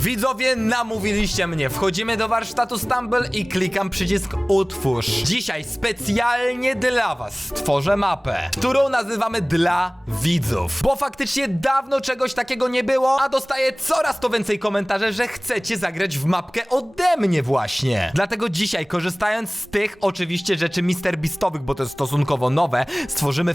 Widzowie, namówiliście mnie. Wchodzimy do warsztatu Stumble i klikam przycisk utwórz. Dzisiaj specjalnie dla was stworzę mapę, którą nazywamy dla widzów. Bo faktycznie dawno czegoś takiego nie było, a dostaję coraz to więcej komentarzy, że chcecie zagrać w mapkę ode mnie właśnie. Dlatego dzisiaj, korzystając z tych oczywiście rzeczy Mr. Beastowych, bo to jest stosunkowo nowe, stworzymy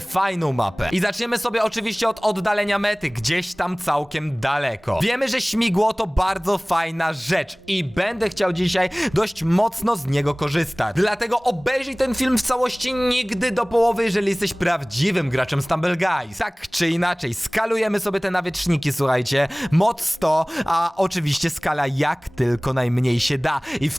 fajną mapę. I zaczniemy sobie oczywiście od oddalenia mety, gdzieś tam całkiem daleko. Wiemy, że śmigło to bardzo fajna rzecz i będę chciał dzisiaj dość mocno z niego korzystać. Dlatego obejrzyj ten film w całości nigdy do połowy, jeżeli jesteś prawdziwym graczem Stumble Guys. Tak czy inaczej, skalujemy sobie te nawieczniki, słuchajcie. Moc 100, a oczywiście skala jak tylko najmniej się da. I w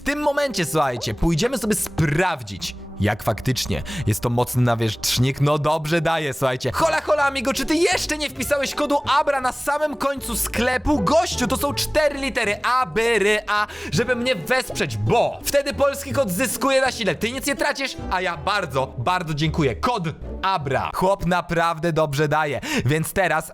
tym momencie, słuchajcie, pójdziemy sobie sprawdzić. Jak faktycznie jest to mocny nawiecznik? No dobrze daje, słuchajcie. Hola, hola, amigo, czy ty jeszcze nie wpisałeś kodu ABRA na samym końcu sklepu? Gościu, to są cztery litery A, B, R, A, żeby mnie wesprzeć, bo wtedy polski kod zyskuje na sile. Ty nic nie tracisz, a ja bardzo, bardzo dziękuję. Kod ABRA. Chłop naprawdę dobrze daje, więc teraz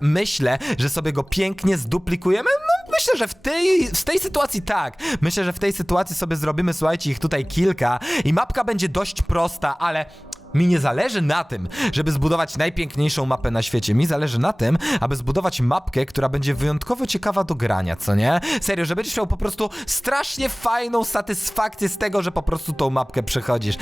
myślę, że sobie go pięknie zduplikujemy. No, myślę, że w tej, w tej sytuacji tak. Myślę, że w tej sytuacji sobie zrobimy, słuchajcie, ich tutaj kilka i mapka będzie dość prosta, ale mi nie zależy na tym, żeby zbudować najpiękniejszą mapę na świecie. Mi zależy na tym, aby zbudować mapkę, która będzie wyjątkowo ciekawa do grania, co nie? Serio, że będziesz miał po prostu strasznie fajną satysfakcję z tego, że po prostu tą mapkę przechodzisz.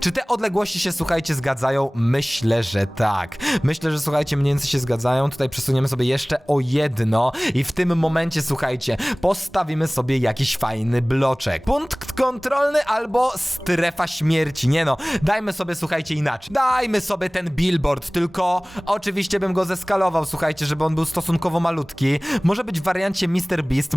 Czy te odległości się, słuchajcie, zgadzają? Myślę, że tak. Myślę, że słuchajcie, mniej więcej się zgadzają. Tutaj przesuniemy sobie jeszcze o jedno i w tym momencie, słuchajcie, postawimy sobie jakiś fajny bloczek. Punkt kontrolny albo strefa śmierci. Nie no, dajmy sobie, słuchajcie, inaczej. Dajmy sobie ten billboard, tylko oczywiście bym go zeskalował, słuchajcie, żeby on był stosunkowo malutki. Może być w wariancie Mr. Beast,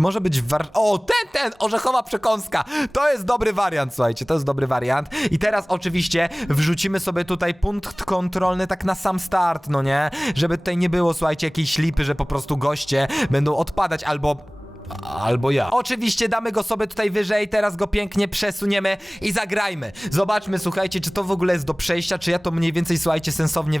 może być w war... O, ten, ten! Orzechowa przekąska! To jest dobry wariant, słuchajcie, to jest dobry wariant. I teraz oczywiście wrzucimy sobie tutaj punkt kontrolny tak na sam start, no nie? Żeby tutaj nie było, słuchajcie, jakiejś lipy, że po prostu goście będą odpadać albo Albo ja. Oczywiście damy go sobie tutaj wyżej, teraz go pięknie przesuniemy i zagrajmy. Zobaczmy, słuchajcie, czy to w ogóle jest do przejścia, czy ja to mniej więcej, słuchajcie, sensownie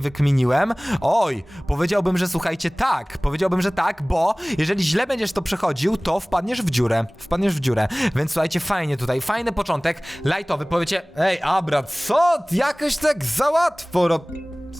wykminiłem. Oj, powiedziałbym, że słuchajcie, tak. Powiedziałbym, że tak, bo jeżeli źle będziesz to przechodził, to wpadniesz w dziurę. Wpadniesz w dziurę. Więc słuchajcie, fajnie tutaj, fajny początek, lightowy. Powiecie, ej, Abra, co? Jakoś tak za łatwo.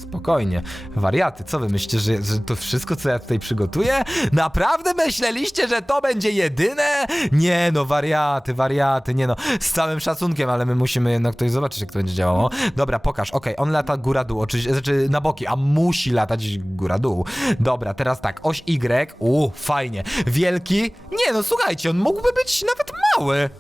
Spokojnie. Wariaty, co wy myślicie, że, że to wszystko, co ja tutaj przygotuję? Naprawdę myśleliście, że to będzie jedyne? Nie no, wariaty, wariaty, nie no. Z całym szacunkiem, ale my musimy jednak tutaj zobaczyć, jak to będzie działało. Dobra, pokaż. Okej, on lata góra-dół, oczywiście, znaczy na boki, a musi latać góra-dół. Dobra, teraz tak, oś Y. U, fajnie. Wielki? Nie no, słuchajcie, on mógłby być nawet mały.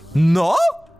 No?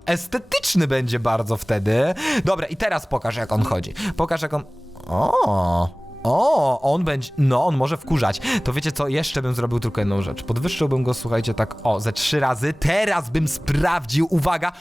Estetyczny będzie bardzo wtedy. Dobra, i teraz pokaż, jak on chodzi. Pokaż, jak on... O, o, on będzie. No, on może wkurzać. To wiecie co? Jeszcze bym zrobił tylko jedną rzecz. Podwyższyłbym go, słuchajcie, tak o, ze trzy razy. Teraz bym sprawdził, uwaga.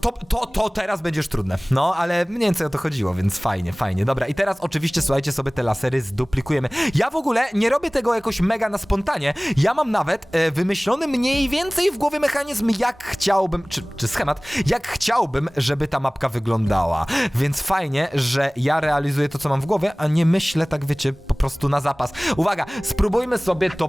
To, to, to teraz będzie już trudne. No, ale mniej więcej o to chodziło, więc fajnie, fajnie. Dobra, i teraz oczywiście, słuchajcie, sobie te lasery zduplikujemy. Ja w ogóle nie robię tego jakoś mega na spontanie. Ja mam nawet e, wymyślony mniej więcej w głowie mechanizm, jak chciałbym, czy, czy schemat, jak chciałbym, żeby ta mapka wyglądała. Więc fajnie, że ja realizuję to, co mam w głowie, a nie myślę, tak wiecie, po prostu na zapas. Uwaga, spróbujmy sobie to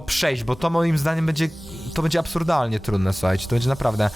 przejść, bo to moim zdaniem będzie, to będzie absurdalnie trudne, słuchajcie, to będzie naprawdę...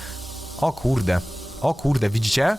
O kurde. O kurde, widzicie?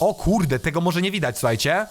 O kurde, tego może nie widać, słuchajcie.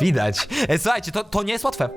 Widać. E, słuchajcie, to, to nie jest łatwe.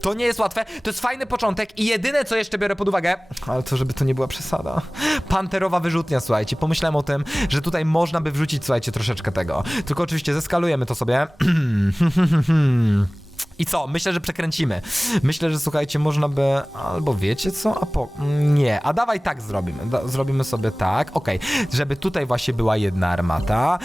To nie jest łatwe, to jest fajny początek i jedyne co jeszcze biorę pod uwagę, ale to żeby to nie była przesada. Panterowa wyrzutnia, słuchajcie. Pomyślałem o tym, że tutaj można by wrzucić, słuchajcie, troszeczkę tego. Tylko oczywiście zeskalujemy to sobie. I co? Myślę, że przekręcimy. Myślę, że słuchajcie, można by. Albo wiecie co? A po. Nie, a dawaj tak zrobimy. Da, zrobimy sobie tak. Okej, żeby tutaj właśnie była jedna armata.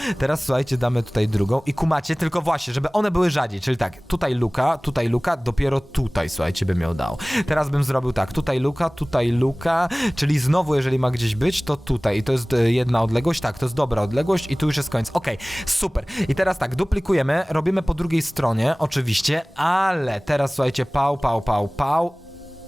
Teraz słuchajcie, damy tutaj drugą. I kumacie, tylko właśnie, żeby one były rzadziej. Czyli tak, tutaj luka, tutaj luka, dopiero tutaj, słuchajcie, bym ją dał. Teraz bym zrobił tak, tutaj luka, tutaj luka. Czyli znowu, jeżeli ma gdzieś być, to tutaj. I to jest e, jedna odległość. Tak, to jest dobra odległość i tu już jest koniec. Okej, super. I teraz tak, duplikujemy, robimy po drugiej stronie, oczywiście, ale teraz słuchajcie, pał, pał, pał, pał.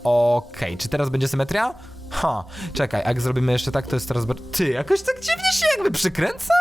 Okej, czy teraz będzie symetria? Ha, czekaj, jak zrobimy jeszcze tak, to jest teraz... bar- Ty, jakoś tak dziwnie się jakby przykręca?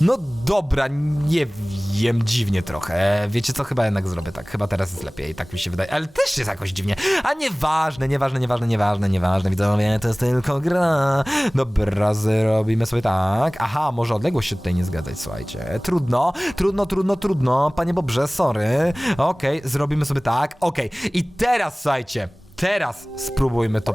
No dobra, nie wiem, dziwnie trochę. Wiecie co, chyba jednak zrobię tak. Chyba teraz jest lepiej, tak mi się wydaje. Ale też jest jakoś dziwnie. A nieważne, nieważne, nieważne, nieważne, nieważne. Widzowie, to jest tylko gra. Dobra, zrobimy sobie tak. Aha, może odległość się tutaj nie zgadzać, słuchajcie. Trudno, trudno, trudno, trudno. Panie Bobrze, sorry. Okej, zrobimy sobie tak. Okej, i teraz, słuchajcie. Teraz spróbujmy to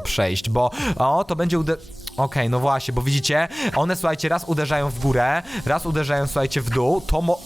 przejść, bo o, to będzie ude... Okej, no właśnie, bo widzicie, one słuchajcie, raz uderzają w górę, raz uderzają, słuchajcie, w dół, to mo...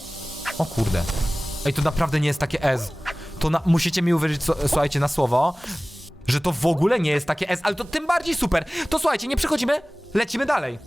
O kurde. Ej, to naprawdę nie jest takie S. To na... musicie mi uwierzyć, słuchajcie, na słowo, że to w ogóle nie jest takie S, ale to tym bardziej super. To słuchajcie, nie przechodzimy, lecimy dalej.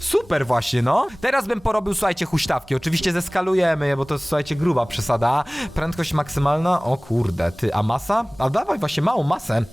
Super właśnie, no. Teraz bym porobił, słuchajcie, huśtawki. Oczywiście zeskalujemy je, bo to jest, słuchajcie, gruba przesada. Prędkość maksymalna, o kurde, ty, a masa? A dawaj właśnie małą masę,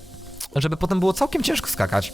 żeby potem było całkiem ciężko skakać.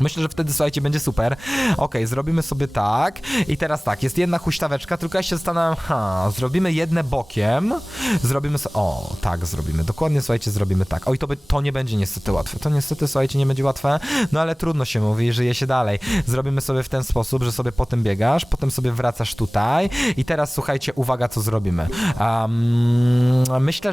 Myślę, że wtedy, słuchajcie, będzie super. Okej, zrobimy sobie tak. I teraz tak, jest jedna huśtaweczka, tylko ja się zastanawiam, ha, zrobimy jedne bokiem. Zrobimy o, tak zrobimy. Dokładnie, słuchajcie, zrobimy tak. Oj, to, by, to nie będzie niestety łatwe. To niestety, słuchajcie, nie będzie łatwe, no ale trudno się mówi, żyje się dalej. Zrobimy sobie w ten sposób, że sobie potem biegasz, potem sobie wracasz tutaj. I teraz, słuchajcie, uwaga, co zrobimy. Um, myślę,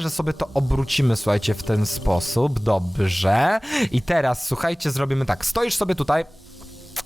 że sobie to obrócimy, słuchajcie, w ten sposób. Dobrze. I teraz, słuchajcie, zrobimy tak. Stoisz sobie tutaj.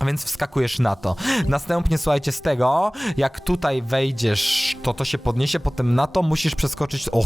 Więc wskakujesz na to. Następnie słuchajcie z tego, jak tutaj wejdziesz, to to się podniesie, potem na to musisz przeskoczyć. O,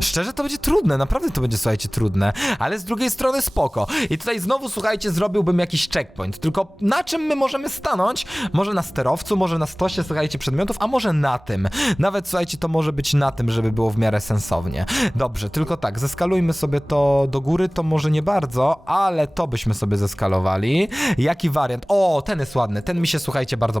Szczerze to będzie trudne, naprawdę to będzie, słuchajcie, trudne, ale z drugiej strony spoko. I tutaj znowu, słuchajcie, zrobiłbym jakiś checkpoint, tylko na czym my możemy stanąć? Może na sterowcu, może na stosie, słuchajcie, przedmiotów, a może na tym. Nawet, słuchajcie, to może być na tym, żeby było w miarę sensownie. Dobrze, tylko tak, zeskalujmy sobie to do góry, to może nie bardzo, ale to byśmy sobie zeskalowali. Jaki wariant? O, ten jest ładny, ten mi się, słuchajcie, bardzo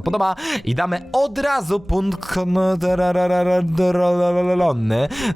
podoba i damy od razu punkt.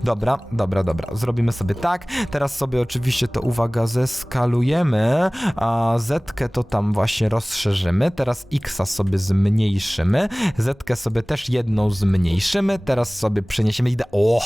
Dobra, dobra, dobra. Zrobimy sobie tak. Teraz sobie oczywiście to uwaga zeskalujemy, a zetkę to tam właśnie rozszerzymy. Teraz xa sobie zmniejszymy. Zetkę sobie też jedną zmniejszymy. Teraz sobie przeniesiemy ide. O,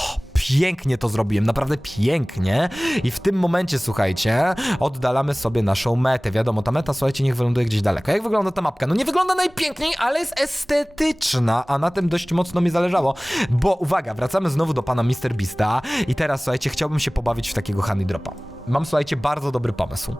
pięknie to zrobiłem, naprawdę pięknie. I w tym momencie, słuchajcie, oddalamy sobie naszą metę. Wiadomo, ta meta, słuchajcie, niech wyląduje gdzieś daleko. Jak wygląda ta mapka? No nie wygląda najpiękniej, ale jest estetyczna, a na tym dość mocno mi zależało. Bo uwaga, wracamy znowu do pana Mr. Beasta i teraz, słuchajcie, chciałbym się pobawić w takiego honey dropa. Mam, słuchajcie, bardzo dobry pomysł.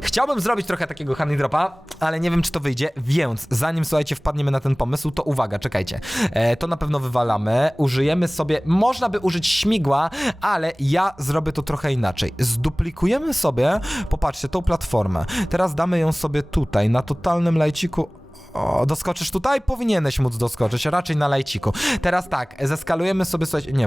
Chciałbym zrobić trochę takiego honey dropa, ale nie wiem, czy to wyjdzie, więc zanim, słuchajcie, wpadniemy na ten pomysł, to uwaga, czekajcie. E, to na pewno wywalamy, użyjemy sobie, można by użyć śmigła, ale ja zrobię to trochę inaczej. Zduplikujemy sobie, popatrzcie, tą platformę. Teraz damy ją sobie tutaj, na totalnym lajciku. O, doskoczysz tutaj? Powinieneś móc doskoczyć, raczej na lajciku. Teraz tak, zeskalujemy sobie, słuchajcie, nie,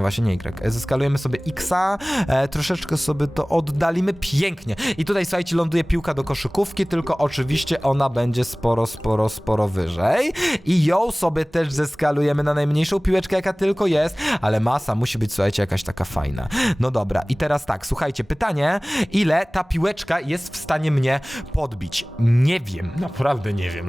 właśnie nie Y, zeskalujemy sobie Xa, e, troszeczkę sobie to oddalimy, pięknie. I tutaj, słuchajcie, ląduje piłka do koszykówki, tylko oczywiście ona będzie sporo, sporo, sporo wyżej. I ją sobie też zeskalujemy na najmniejszą piłeczkę, jaka tylko jest, ale masa musi być, słuchajcie, jakaś taka fajna. No dobra, i teraz tak, słuchajcie, pytanie, ile ta piłeczka jest w stanie mnie podbić? Nie wiem, naprawdę nie wiem,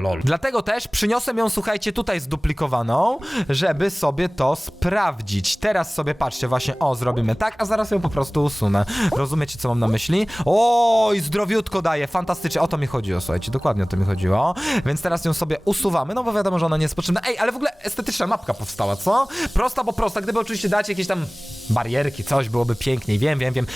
lol. Dlatego też przyniosłem ją, słuchajcie, tutaj zduplikowaną, żeby sobie to sprawdzić. Teraz sobie patrzcie, właśnie, o, zrobimy tak, a zaraz ją po prostu usunę. Rozumiecie, co mam na myśli? Oj, zdrowiutko daje, fantastycznie, o to mi chodziło, słuchajcie, dokładnie o to mi chodziło. Więc teraz ją sobie usuwamy, no bo wiadomo, że ona nie jest potrzebna. Ej, ale w ogóle estetyczna mapka powstała, co? Prosta, bo prosta, gdyby oczywiście dać jakieś tam barierki, coś byłoby piękniej, wiem, wiem, wiem,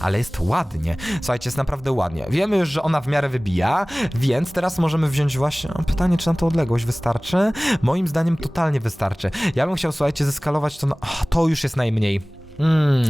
ale jest ładnie. Słuchajcie, jest naprawdę ładnie. Wiemy już, że ona w miarę wybija, więc teraz możemy wziąć właśnie, o, pytanie, czy na to odległość wystarczy? Moim zdaniem totalnie wystarczy. Ja bym chciał, słuchajcie, zeskalować to na... To już jest najmniej. Hmm,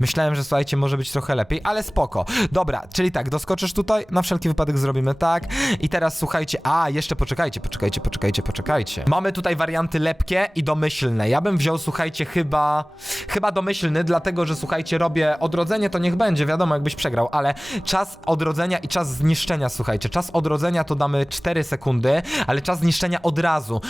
myślałem, że słuchajcie, może być trochę lepiej, ale spoko. Dobra, czyli tak, doskoczysz tutaj, na wszelki wypadek zrobimy tak. I teraz słuchajcie, a jeszcze poczekajcie, poczekajcie, poczekajcie, poczekajcie. Mamy tutaj warianty lepkie i domyślne. Ja bym wziął, słuchajcie, chyba, chyba domyślny, dlatego że słuchajcie, robię odrodzenie, to niech będzie, wiadomo, jakbyś przegrał, ale czas odrodzenia i czas zniszczenia, słuchajcie, czas odrodzenia to damy 4 sekundy, ale czas zniszczenia od razu.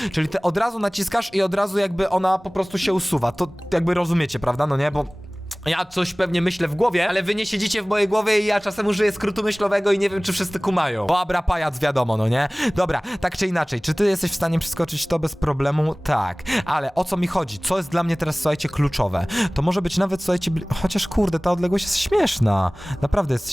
Czyli ty od razu naciskasz i od razu jakby ona po prostu się usuwa. To jakby rozumiecie, prawda? No nie, bo ja coś pewnie myślę w głowie, ale wy nie siedzicie w mojej głowie i ja czasem użyję skrótu myślowego i nie wiem, czy wszyscy kumają. Dobra, pajac, wiadomo, no nie? Dobra, tak czy inaczej, czy ty jesteś w stanie przeskoczyć to bez problemu? Tak. Ale o co mi chodzi? Co jest dla mnie teraz, słuchajcie, kluczowe? To może być nawet, słuchajcie, bli- chociaż kurde, ta odległość jest śmieszna. Naprawdę jest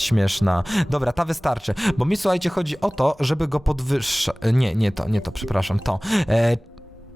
śmieszna. Dobra, ta wystarczy. Bo mi, słuchajcie, chodzi o to, żeby go podwyższyć. Nie, nie to, nie to, przepraszam, to. E,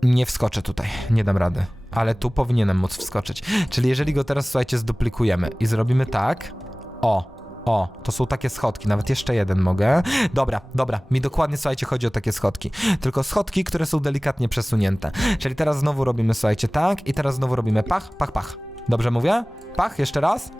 Nie wskoczę tutaj, nie dam rady. Ale tu powinienem móc wskoczyć. Czyli jeżeli go teraz, słuchajcie, zduplikujemy i zrobimy tak. O, o, to są takie schodki, nawet jeszcze jeden mogę. Dobra, dobra, mi dokładnie, słuchajcie, chodzi o takie schodki. Tylko schodki, które są delikatnie przesunięte. Czyli teraz znowu robimy, słuchajcie, tak i teraz znowu robimy pach, pach, pach. Dobrze mówię? Pach, jeszcze raz?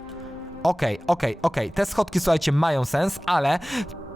Okej, okej, okej. Te schodki, słuchajcie, mają sens, ale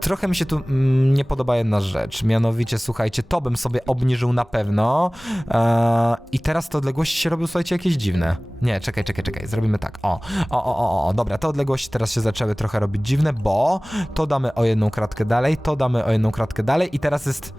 trochę mi się tu mm, nie podoba jedna rzecz. Mianowicie, słuchajcie, to bym sobie obniżył na pewno. Eee, I teraz te odległości się robią, słuchajcie, jakieś dziwne. Nie, czekaj, czekaj, czekaj. Zrobimy tak. O, o, o, o, o. Dobra, te odległości teraz się zaczęły trochę robić dziwne, bo to damy o jedną kratkę dalej, to damy o jedną kratkę dalej i teraz jest.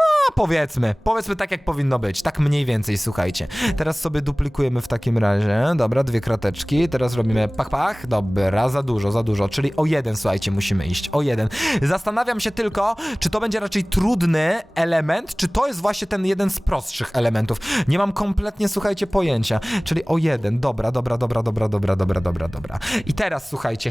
No, powiedzmy. Powiedzmy tak, jak powinno być. Tak mniej więcej, słuchajcie. Teraz sobie duplikujemy w takim razie. Dobra, dwie krateczki. Teraz robimy pach, pach. Dobra, za dużo, za dużo. Czyli o jeden, słuchajcie, musimy iść. O jeden. Zastanawiam się tylko, czy to będzie raczej trudny element, czy to jest właśnie ten jeden z prostszych elementów. Nie mam kompletnie, słuchajcie, pojęcia. Czyli o jeden. Dobra, dobra, dobra, dobra, dobra, dobra, dobra, dobra. I teraz, słuchajcie,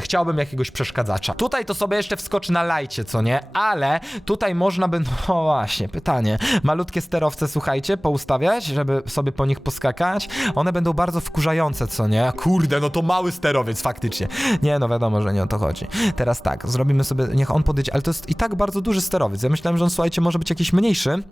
chciałbym jakiegoś przeszkadzacza. Tutaj to sobie jeszcze wskoczy na lajcie, co nie? Ale tutaj można by... No właśnie, pytanie. Malutkie sterowce, słuchajcie, poustawiać, żeby sobie po nich poskakać. One będą bardzo wkurzające, co nie? Kurde, no to mały sterowiec, faktycznie. Nie, no wiadomo, że nie o to chodzi. Teraz tak, zrobimy sobie, niech on podejdzie, ale to jest i tak bardzo duży sterowiec. Ja myślałem, że on, słuchajcie, może być jakiś mniejszy.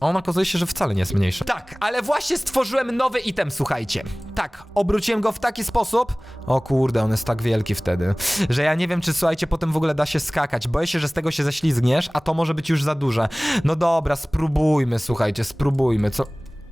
On okazuje się, że wcale nie jest mniejszy. Tak, ale właśnie stworzyłem nowy item, słuchajcie. Tak, obróciłem go w taki sposób. O kurde, on jest tak wielki wtedy, że ja nie wiem, czy słuchajcie, potem w ogóle da się skakać. Boję się, że z tego się ześlizgniesz, a to może być już za duże. No dobra, spróbujmy, słuchajcie, spróbujmy. Co.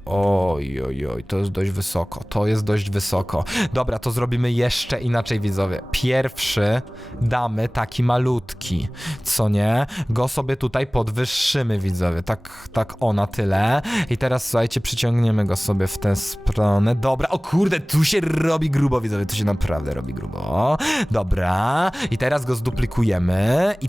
Oj, oj, oj, to jest dość wysoko, to jest dość wysoko. Dobra, to zrobimy jeszcze inaczej, widzowie. Pierwszy damy taki malutki, co nie? Go sobie tutaj podwyższymy, widzowie, tak, tak o na tyle. I teraz, słuchajcie, przyciągniemy go sobie w tę stronę. Dobra, o kurde, tu się robi grubo, widzowie, tu się naprawdę robi grubo. Dobra, i teraz go zduplikujemy. I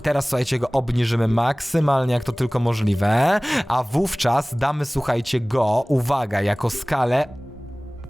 teraz, słuchajcie, go obniżymy maksymalnie, jak to tylko możliwe. A wówczas damy, słuchajcie, go, uwaga, jako skalę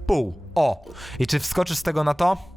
pół. O! I czy wskoczysz z tego na to?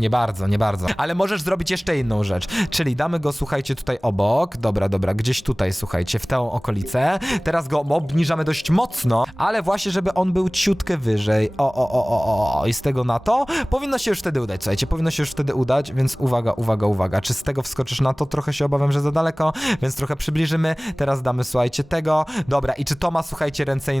Nie bardzo, nie bardzo. Ale możesz zrobić jeszcze inną rzecz. Czyli damy go, słuchajcie, tutaj obok. Dobra, dobra, gdzieś tutaj, słuchajcie, w tę okolicę. Teraz go obniżamy dość mocno, ale właśnie, żeby on był ciutkę wyżej. O, o, o, o, o. I z tego na to powinno się już wtedy udać, słuchajcie, powinno się już wtedy udać, więc uwaga, uwaga, uwaga. Czy z tego wskoczysz na to? Trochę się obawiam, że za daleko, więc trochę przybliżymy. Teraz damy, słuchajcie, tego. Dobra, i czy to ma, słuchajcie, ręce i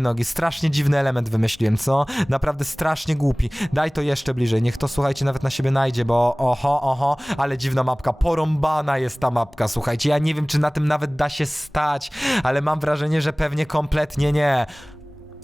nogi? Strasznie dziwny element wymyśliłem, co? Naprawdę strasznie głupi. Daj to jeszcze bliżej, niech to, słuchajcie, nawet na siebie najdzie, bo oho, oho, ale dziwna mapka, porąbana jest ta mapka, słuchajcie, ja nie wiem, czy na tym nawet da się stać, ale mam wrażenie, że pewnie kompletnie nie.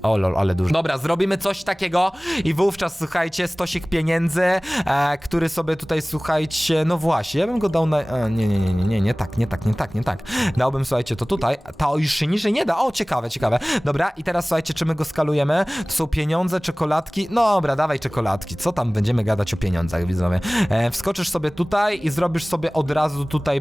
O lol, ale dużo. Dobra, zrobimy coś takiego i wówczas, słuchajcie, stosik pieniędzy, e, który sobie tutaj, słuchajcie, no właśnie, ja bym go dał na... E, nie, nie, nie, nie, nie, nie tak, nie tak, nie tak, nie tak. Dałbym, słuchajcie, to tutaj, ta już się niżej nie da, o, ciekawe, ciekawe. Dobra, i teraz, słuchajcie, czy my go skalujemy? To są pieniądze, czekoladki, no dobra, dawaj czekoladki, co tam będziemy gadać o pieniądzach, widzowie. E, wskoczysz sobie tutaj i zrobisz sobie od razu tutaj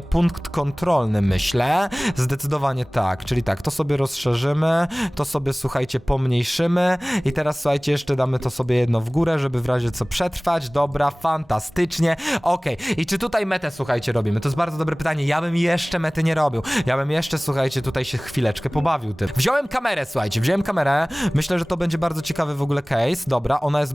punkt kontrolny, myślę. Zdecydowanie tak, czyli tak, to sobie rozszerzymy, to sobie, słuchajcie, pomniejszymy i teraz, słuchajcie, jeszcze damy to sobie jedno w górę, żeby w razie co przetrwać. Dobra, fantastycznie. Okej, i czy tutaj metę, słuchajcie, robimy? To jest bardzo dobre pytanie. Ja bym jeszcze mety nie robił. Ja bym jeszcze, słuchajcie, tutaj się chwileczkę pobawił tym. Wziąłem kamerę, słuchajcie, wziąłem kamerę. Myślę, że to będzie bardzo ciekawy w ogóle case. Dobra, ona jest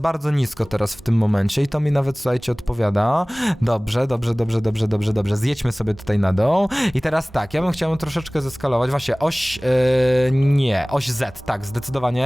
bardzo nisko teraz w tym momencie i to mi nawet, słuchajcie, odpowiada. Dobrze, dobrze, dobrze, dobrze, dobrze, dobrze. Zjedźmy sobie tutaj na dół. I teraz tak, ja bym chciał troszeczkę zeskalować. Właśnie, oś, yy, nie, oś Z, tak, zdecydowanie.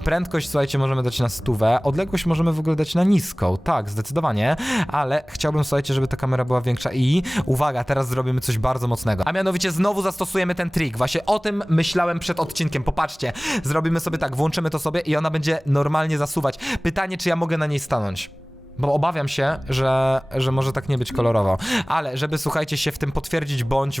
Prędkość, słuchajcie, możemy dać na stówę. Odległość możemy w ogóle dać na niską. Tak, zdecydowanie. Ale chciałbym, słuchajcie, żeby ta kamera była większa. I uwaga, teraz zrobimy coś bardzo mocnego. A mianowicie znowu zastosujemy ten trik. Właśnie o tym myślałem przed odcinkiem. Popatrzcie, zrobimy sobie tak, włączymy to sobie i ona będzie normalnie zasuwać. Pytanie, czy ja mogę na niej stanąć. Bo obawiam się, że, że może tak nie być kolorowo. Ale żeby, słuchajcie, się w tym potwierdzić, bądź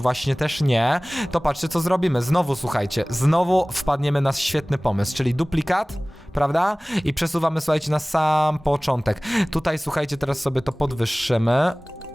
właśnie też nie, to patrzcie, co zrobimy. Znowu, słuchajcie, znowu wpadniemy na świetny pomysł, czyli duplikat, prawda? I przesuwamy, słuchajcie, na sam początek. Tutaj, słuchajcie, teraz sobie to podwyższymy.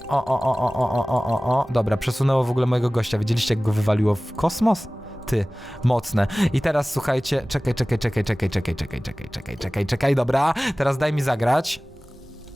O, o, o, o, o, o, o, o. Dobra, przesunęło w ogóle mojego gościa. Widzieliście, jak go wywaliło w kosmos? Ty, mocne. I teraz słuchajcie, czekaj, czekaj, czekaj, czekaj, czekaj, czekaj, czekaj, czekaj, czekaj, czekaj, dobra. Teraz daj mi zagrać.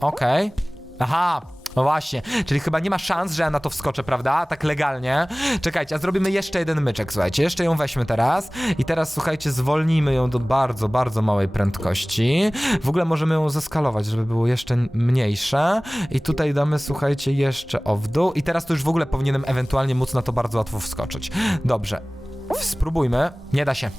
Okej. Aha, No właśnie, czyli chyba nie ma szans, że ja na to wskoczę, prawda? Tak legalnie. Czekajcie, a zrobimy jeszcze jeden myczek, słuchajcie. Jeszcze ją weźmy teraz. I teraz, słuchajcie, zwolnijmy ją do bardzo, bardzo małej prędkości. W ogóle możemy ją zeskalować, żeby było jeszcze mniejsze. I tutaj damy, słuchajcie, jeszcze o w dół. I teraz to już w ogóle powinienem ewentualnie móc na to bardzo łatwo wskoczyć. Dobrze. Spróbujmy. Nie da się.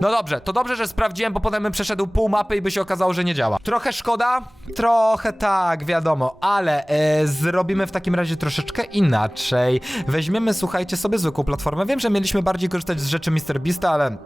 No dobrze, to dobrze, że sprawdziłem, bo potem bym przeszedł pół mapy i by się okazało, że nie działa. Trochę szkoda? Trochę tak, wiadomo, ale e, zrobimy w takim razie troszeczkę inaczej. Weźmiemy, słuchajcie, sobie zwykłą platformę. Wiem, że mieliśmy bardziej korzystać z rzeczy MrBeasta, ale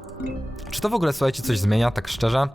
czy to w ogóle, słuchajcie, coś zmienia, tak szczerze?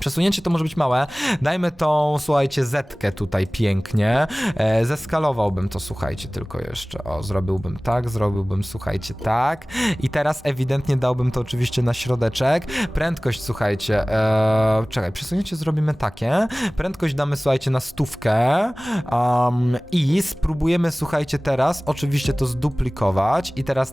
Przesunięcie to może być małe. Dajmy tą, słuchajcie, zetkę tutaj pięknie. E, zeskalowałbym to, słuchajcie, tylko jeszcze. O, zrobiłbym tak, zrobiłbym, słuchajcie, tak. I teraz ewidentnie dałbym to oczywiście na środeczek. Prędkość, słuchajcie, e, czekaj, przesunięcie zrobimy takie. Prędkość damy, słuchajcie, na stówkę. Um, I spróbujemy, słuchajcie, teraz oczywiście to zduplikować. I teraz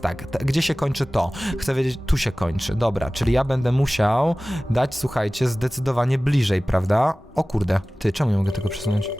tak, gdzie się kończy to? Chcę wiedzieć, tu się kończy. Dobra, czyli ja będę musiał dać, słuchajcie, zdecydowanie bliżej, prawda? O kurde, ty, czemu nie mogę tego przesunąć?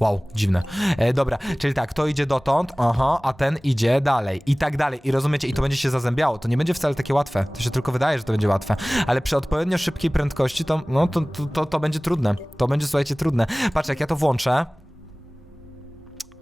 Wow, dziwne. E, dobra, czyli tak, to idzie dotąd, aha, a ten idzie dalej i tak dalej. I rozumiecie, i to będzie się zazębiało. To nie będzie wcale takie łatwe. To się tylko wydaje, że to będzie łatwe. Ale przy odpowiednio szybkiej prędkości to, no, to, to, to, to będzie trudne. To będzie, słuchajcie, trudne. Patrz, jak ja to włączę.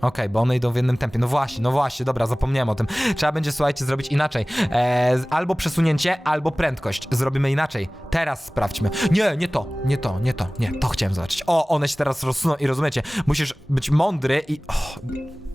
Okej, bo one idą w jednym tempie. No właśnie, no właśnie, dobra, zapomniałem o tym. Trzeba będzie, słuchajcie, zrobić inaczej. E, albo przesunięcie, albo prędkość. Zrobimy inaczej. Teraz sprawdźmy. Nie, nie to, nie to, nie to, nie, to chciałem zobaczyć. O, one się teraz rozsuną i rozumiecie, musisz być mądry i...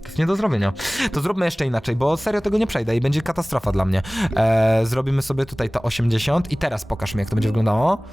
To jest nie do zrobienia. To zróbmy jeszcze inaczej, bo serio tego nie przejdę i będzie katastrofa dla mnie. E, zrobimy sobie tutaj to 80 i teraz pokaż mi, jak to będzie wyglądało.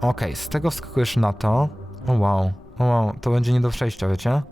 Okej, z tego wskakujesz na to. O wow, o wow, to będzie nie do przejścia, wiecie?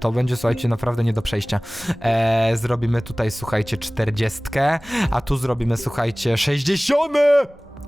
To będzie, słuchajcie, naprawdę nie do przejścia. Eee, zrobimy tutaj, słuchajcie, 40, a tu zrobimy, słuchajcie, 60!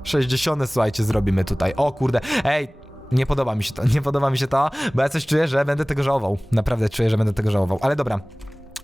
60, słuchajcie, zrobimy tutaj. O kurde, ej, nie podoba mi się to, nie podoba mi się to, bo ja coś czuję, że będę tego żałował. Naprawdę czuję, że będę tego żałował, ale dobra.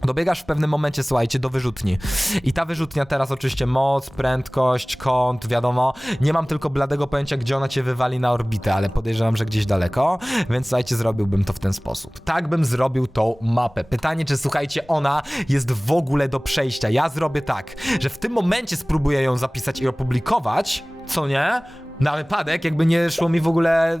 Dobiegasz w pewnym momencie, słuchajcie, do wyrzutni. I ta wyrzutnia teraz oczywiście moc, prędkość, kąt, wiadomo. Nie mam tylko bladego pojęcia, gdzie ona cię wywali na orbitę, ale podejrzewam, że gdzieś daleko. Więc słuchajcie, zrobiłbym to w ten sposób. Tak bym zrobił tą mapę. Pytanie, czy słuchajcie, ona jest w ogóle do przejścia. Ja zrobię tak, że w tym momencie spróbuję ją zapisać i opublikować, co nie? Na wypadek, jakby nie szło mi w ogóle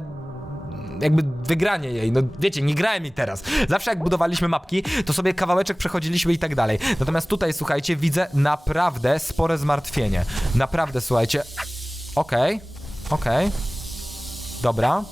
jakby wygranie jej. No wiecie, nie grałem jej teraz. Zawsze jak budowaliśmy mapki, to sobie kawałeczek przechodziliśmy i tak dalej. Natomiast tutaj, słuchajcie, widzę naprawdę spore zmartwienie. Naprawdę, słuchajcie. Okej, okej. Dobra.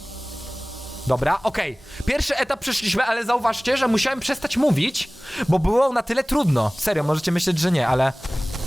Dobra, okej. Pierwszy etap przeszliśmy, ale zauważcie, że musiałem przestać mówić, bo było na tyle trudno. Serio, możecie myśleć, że nie, ale...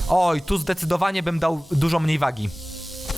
Oj, tu zdecydowanie bym dał dużo mniej wagi.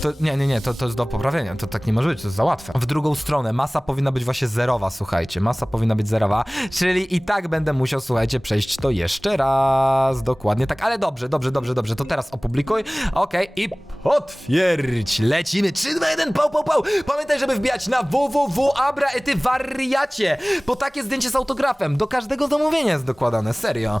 To, nie, nie, nie, to, to jest do poprawienia, to tak nie może być, to jest za łatwe. W drugą stronę, masa powinna być właśnie zerowa, słuchajcie, masa powinna być zerowa, czyli i tak będę musiał, słuchajcie, przejść to jeszcze raz, dokładnie tak, ale dobrze, dobrze, dobrze, dobrze, to teraz opublikuj, okej, i potwierdź, lecimy, 3, 2, 1, pał, pał, pał, pamiętaj, żeby wbijać na www, abra, ety, wariacie, po takie zdjęcie z autografem, do każdego zamówienia jest dokładane, serio,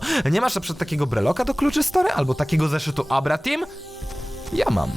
nie masz na przykład takiego breloka do kluczy story, albo takiego zeszytu Abra Team? Ja mam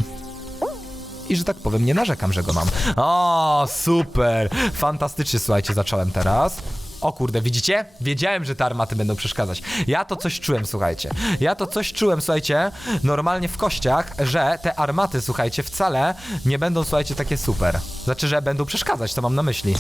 i że tak powiem, nie narzekam, że go mam. O, super! Fantastycznie, słuchajcie, zacząłem teraz. O kurde, widzicie? Wiedziałem, że te armaty będą przeszkadzać. Ja to coś czułem, słuchajcie. Ja to coś czułem, słuchajcie, normalnie w kościach, że te armaty, słuchajcie, wcale nie będą, słuchajcie, takie super. Znaczy, że będą przeszkadzać, to mam na myśli.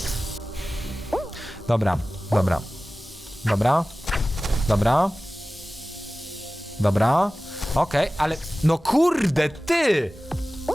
Dobra, dobra. Dobra. Dobra. Dobra. Okej, ale... No kurde, ty!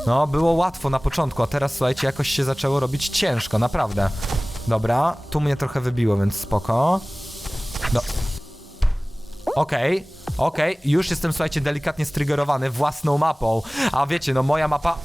No, było łatwo na początku, a teraz słuchajcie, jakoś się zaczęło robić ciężko, naprawdę. Dobra, tu mnie trochę wybiło, więc spoko. No. Okej, okej, już jestem, słuchajcie, delikatnie striggerowany własną mapą. A wiecie, no moja mapa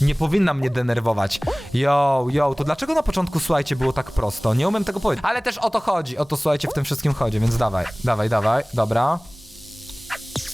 nie powinna mnie denerwować. Yo, yo, to dlaczego na początku, słuchajcie, było tak prosto? Nie umiem tego powiedzieć. Ale też o to chodzi, o to, słuchajcie, w tym wszystkim chodzi, więc dawaj, dawaj, dawaj, dobra.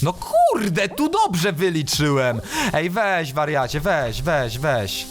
No kurde, tu dobrze wyliczyłem. Ej, weź, wariacie, weź, weź, weź.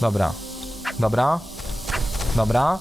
Dobra, dobra, dobra.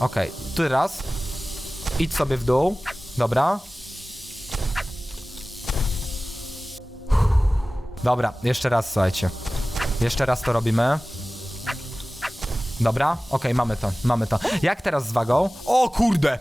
Okej, tu raz. Idź sobie w dół. Dobra. Dobra, jeszcze raz, słuchajcie. Jeszcze raz to robimy. Dobra, okej, mamy to, mamy to. Jak teraz z wagą? O kurde!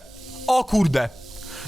O kurde!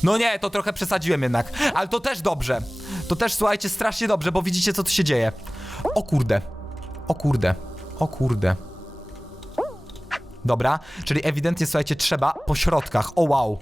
No nie, to trochę przesadziłem jednak, ale to też dobrze. To też, słuchajcie, strasznie dobrze, bo widzicie, co tu się dzieje. O kurde. O kurde. O kurde. Dobra, czyli ewidentnie, słuchajcie, trzeba po środkach. O wow.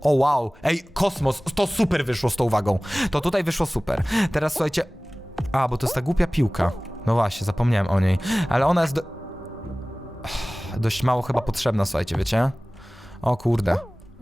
O wow. Ej, kosmos, to super wyszło z tą wagą. To tutaj wyszło super. Teraz słuchajcie. A, bo to jest ta głupia piłka. No właśnie, zapomniałem o niej. Ale ona jest do... dość mało chyba potrzebna, słuchajcie, wiecie? O kurde.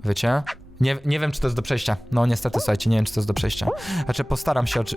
Wiecie? Nie, nie wiem, czy to jest do przejścia. No niestety, słuchajcie, nie wiem, czy to jest do przejścia. Znaczy, postaram się oczy...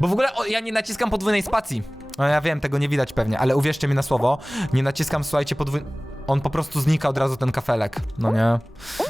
Bo w ogóle o, ja nie naciskam podwójnej spacji. No ja wiem, tego nie widać pewnie, ale uwierzcie mi na słowo, nie naciskam, słuchajcie, podwójnej... On po prostu znika od razu ten kafelek. No nie?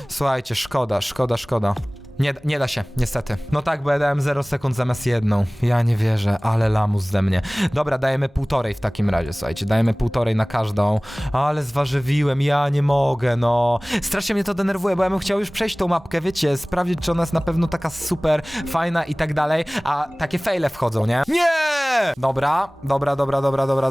Słuchajcie, szkoda, szkoda, szkoda. Nie, nie da się, niestety. No tak, bo ja dałem 0 sekund zamiast jedną. Ja nie wierzę, ale lamus ze mnie. Dobra, dajemy półtorej w takim razie, słuchajcie. Dajemy półtorej na każdą. Ale zwarzywiłem, ja nie mogę, no. Strasznie mnie to denerwuje, bo ja bym chciał już przejść tą mapkę, wiecie, sprawdzić, czy ona jest na pewno taka super fajna i tak dalej, a takie fejle wchodzą, nie? Nie! Dobra, dobra, dobra, dobra, dobra,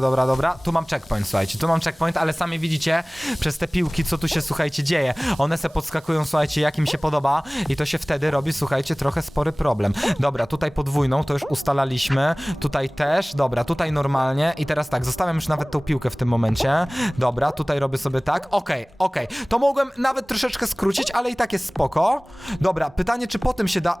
dobra, dobra. Tu mam checkpoint, słuchajcie, tu mam checkpoint, ale sami widzicie przez te piłki, co tu się, słuchajcie, dzieje. One se podskakują, słuchajcie, jak im się podoba i to się wtedy robi, słuchajcie, trochę spory problem. Dobra, tutaj podwójną, to już ustalaliśmy. Tutaj też, dobra, tutaj normalnie i teraz tak, zostawiam już nawet tą piłkę w tym momencie. Dobra, tutaj robię sobie tak. Okej, okej. To mogłem nawet troszeczkę skrócić, ale i tak jest spoko. Dobra, pytanie, czy po tym się da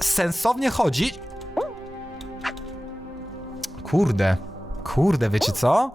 sensownie chodzić? Kurde, kurde, wiecie co?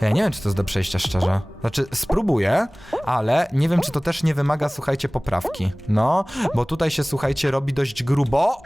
Ja nie wiem, czy to jest do przejścia szczerze. Znaczy, spróbuję, ale nie wiem, czy to też nie wymaga, słuchajcie, poprawki. No, bo tutaj się, słuchajcie, robi dość grubo.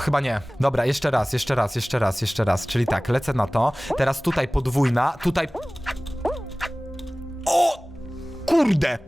Chyba nie. Dobra, jeszcze raz, jeszcze raz, jeszcze raz, jeszcze raz. Czyli tak, lecę na to. Teraz tutaj podwójna, tutaj... O! Kurde!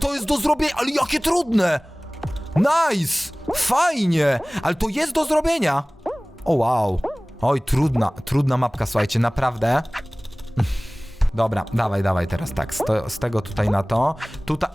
To jest do zrobienia, ale jakie trudne! Nice! Fajnie! Ale to jest do zrobienia! O wow. Oj, trudna, trudna mapka, słuchajcie, naprawdę. Dobra, dawaj, dawaj teraz tak, z, to, z tego tutaj na to. Tutaj...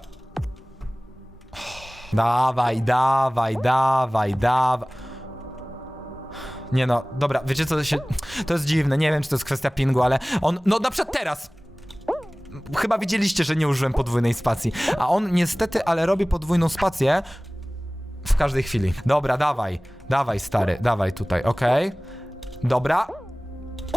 Dawaj, dawaj, dawaj, dawaj. Nie no, dobra, wiecie co to się... To jest dziwne, nie wiem czy to jest kwestia pingu, ale on... No na przykład teraz! Chyba widzieliście, że nie użyłem podwójnej spacji. A on niestety, ale robi podwójną spację w każdej chwili. Dobra, dawaj, dawaj stary, dawaj tutaj, okej. Dobra.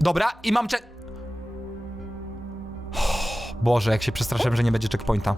Dobra, i mam check... Boże, jak się przestraszyłem, że nie będzie checkpointa.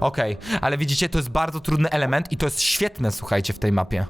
Okej, ale widzicie, to jest bardzo trudny element i to jest świetne, słuchajcie, w tej mapie.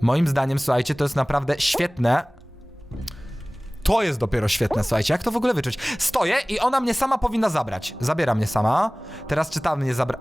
Moim zdaniem, słuchajcie, to jest naprawdę świetne. To jest dopiero świetne, słuchajcie. Jak to w ogóle wyczuć? Stoję i ona mnie sama powinna zabrać. Zabiera mnie sama. Teraz czy tam mnie zabra...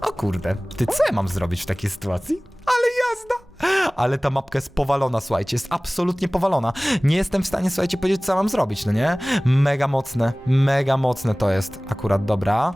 O kurde, ty co ja mam zrobić w takiej sytuacji? Ale jazda! Ale ta mapka jest powalona, słuchajcie, jest absolutnie powalona. Nie jestem w stanie, słuchajcie, powiedzieć, co mam zrobić, no nie? Mega mocne, mega mocne to jest. Akurat, dobra.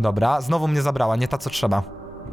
Dobra, znowu mnie zabrała, nie ta, co trzeba.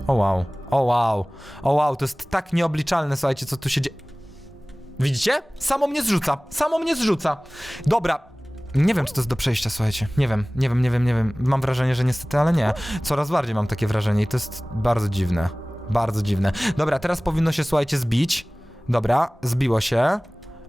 O wow, o wow, o wow, to jest tak nieobliczalne, słuchajcie, co tu się dzieje. Widzicie? Samo mnie zrzuca, samo mnie zrzuca. Dobra, nie wiem, czy to jest do przejścia, słuchajcie. Nie wiem, nie wiem, nie wiem, nie wiem. Mam wrażenie, że niestety, ale nie. Coraz bardziej mam takie wrażenie i to jest bardzo dziwne. Bardzo dziwne. Dobra, teraz powinno się, słuchajcie, zbić. Dobra, zbiło się.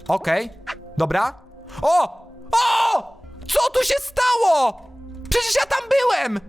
Okej, dobra. O! O! Co tu się stało? Przecież ja tam byłem!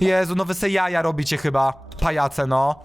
Jezu, no wy se jaja robicie chyba. Pajace, no.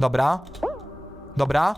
Dobra. Dobra.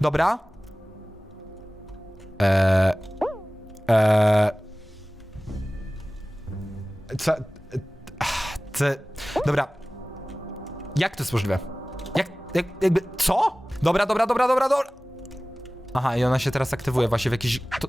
Dobra. Eee... Eee... Co... Co... Dobra. Jak to jest możliwe? Jak... jak jakby... Co? Dobra, dobra, dobra, dobra, dobra. Aha, i ona się teraz aktywuje właśnie w jakiś... To...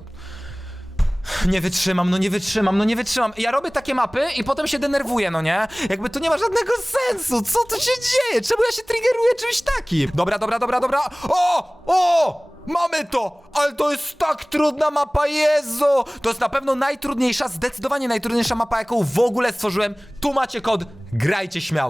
Nie wytrzymam, no nie wytrzymam, no nie wytrzymam. Ja robię takie mapy i potem się denerwuję, no nie? Jakby to nie ma żadnego sensu. Co tu się dzieje? Czemu ja się triggeruję czymś takim? Dobra, dobra, dobra, dobra. O! O! Mamy to! Ale to jest tak trudna mapa, Jezu! To jest na pewno najtrudniejsza, zdecydowanie najtrudniejsza mapa, jaką w ogóle stworzyłem. Tu macie kod, grajcie śmiało.